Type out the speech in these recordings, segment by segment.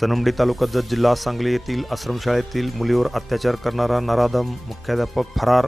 सनमडी तालुका जत जिल्हा सांगली येथील आश्रमशाळेतील मुलीवर अत्याचार करणारा नराधम मुख्याध्यापक फरार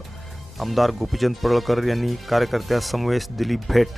आमदार गोपीचंद पडळकर यांनी कार्यकर्त्यासमवेश दिली भेट.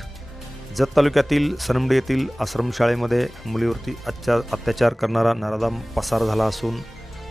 जत तालुक्यातील सनमडी येथील आश्रमशाळेमध्ये मुलीवरती अत्या अत्याचार करणारा नराधम पसार झाला असून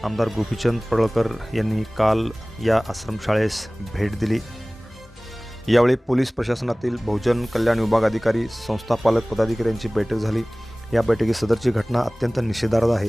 आमदार गोपीचंद पडळकर यांनी काल या आश्रमशाळेस भेट दिली. यावेळी पोलीस प्रशासनातील बहुजन कल्याण विभाग अधिकारी संस्थापालक पदाधिकाऱ्यांची बैठक झाली. या बैठकीत सदरची घटना अत्यंत निषेधार्ह आहे.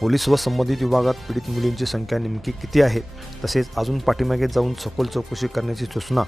पोलीस व संबंधित विभागात पीडित मुलींची संख्या नेमकी किती आहे? तसेच अजून पाठीमागे जाऊन सखोल चौकशी करण्याची सूचना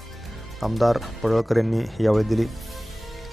आमदार पडळकर यांनी यावेळी दिली.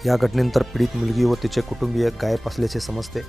या घटनेनंतर पीडित मुलगी व तिचे कुटुंबीय गायब असल्याचे समजते.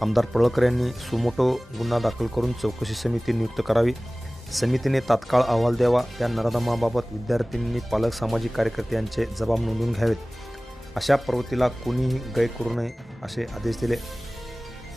आमदार पडळकर यांनी सुमोटो गुन्हा दाखल करून चौकशी समिती नियुक्त करावी. समितीने तात्काळ अहवाल द्यावा. त्या नराधमाबाबत विद्यार्थ्यांनी पालक सामाजिक कार्यकर्ते यांचे जबाब नोंदवून घ्यावेत. अशा प्रवृत्तीला कोणीही गय करू नये असे आदेश दिले.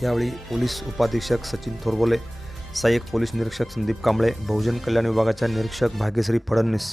यावेळी पोलीस उपाधीक्षक सचिन थोरबोले सहाय्यक पोलीस निरीक्षक संदीप कांबळे बहुजन कल्याण विभागाच्या निरीक्षक भाग्यश्री फडणवीस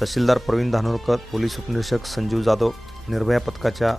तहसीलदार प्रवीण धानोरकर पोलीस उपनिरीक्षक संजीव जाधव निर्भया पथकाच्या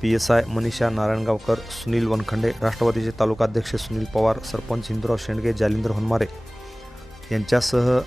P S I Manisha Narayangaonkar Sunil Wankhade राष्ट्रवादीचे तालुकाध्यक्ष सुनील पवार सरपंच हिंदुराव शेंडगे जालिंदर होनमारे यांच्यासह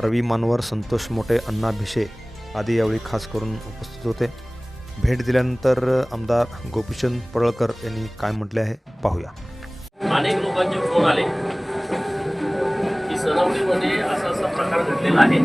रवी मानवर संतोष मोठे अण्णा भिशे आदी यावेळी खास करून उपस्थित होते. भेट दिल्यानंतर आमदार गोपीचंद पडळकर यांनी काय म्हटले आहे पाहूया. अनेक लोकांचे फोन आले की सनवणीमध्ये असा असा प्रकार घडलेला आहे.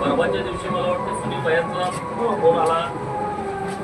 परवाच्या दिवशी मला वाटतं सुनील भयांचा फोन आला.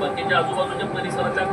बाकीच्या आजूबाजूच्या परिसराच्या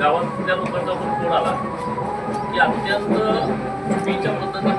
गावातल्या लोकांचा पण फोन आला. की अत्यंत चुकीच्या पद्धतीनं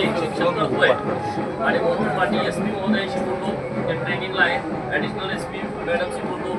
एक शिक्षण करतोय. आणि म्हणून पाटील एस पी महोदयाशी बोललो ते ट्रेनिंगला आहे. ॲडिशनल मॅडमशी बोललो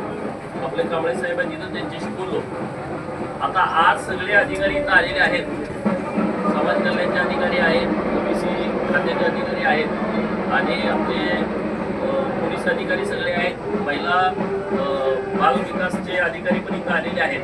आपले कांबळे साहेबांनी तर त्यांच्याशी बोललो. आता आज सगळे अधिकारी इथं आलेले आहेत. समाज कल्याणचे अधिकारी आहेत ओबीसी खात्याचे अधिकारी आहेत आणि आपले पोलीस अधिकारी सगळे आहेत. महिला अ, बाल विकासचे अधिकारी पण इथं आलेले आहेत.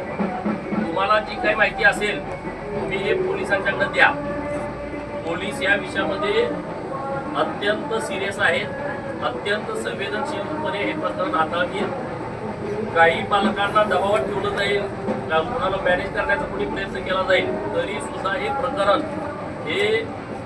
तुम्हाला जी काही माहिती असेल तुम्ही हे पोलिसांच्याकडे द्या. पोलीस या विषयामध्ये अत्यंत सिरियस आहेत. अत्यंत संवेदनशीलपणे हे प्रकरण हाताळतील काही पालकांना दबावात ठेवलं जाईल. का कुणाला मॅनेज करण्याचा कोणी प्रयत्न केला जाईल तरी सुद्धा हे प्रकरण हे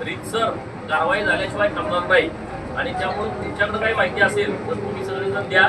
रितसर कारवाई झाल्याशिवाय थांबणार नाही. आणि त्यामुळे तुमच्याकडे काही माहिती असेल तर तुम्ही सगळेजण द्या.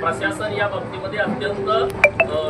प्रशासन या बाबतीमध्ये अत्यंत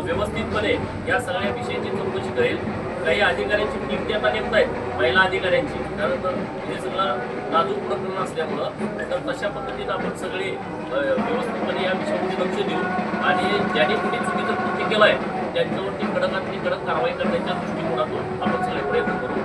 व्यवस्थितपणे या सगळ्या विषयाची चौकशी करेल. काही अधिकाऱ्यांची टीम आता नेमत आहेत महिला अधिकाऱ्यांची. कारण तर हे सगळं नाजूक प्रकरण असल्यामुळं तर तशा पद्धतीनं आपण सगळे व्यवस्थितपणे या विषयामध्ये लक्ष देऊ. आणि ज्यांनी कुठे चुकीचं कृती केलं आहे त्यांच्यावरती कडकातली कडक कारवाई करण्याच्या दृष्टिकोनातून आपण सगळे प्रयत्न करू.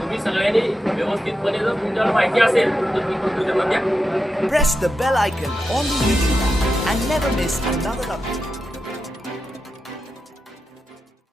तुम्ही सगळ्यांनी व्यवस्थितपणे जर तुमच्याकडे माहिती असेल तर ती पण त्यांना द्या. Press the bell icon on the YouTube and never miss another update.